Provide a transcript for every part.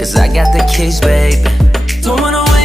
Cause I got the keys, baby. Don't wanna wake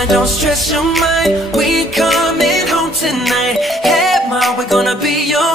mama, don't stress your mind. We coming home tonight. Head mom, we're gonna be your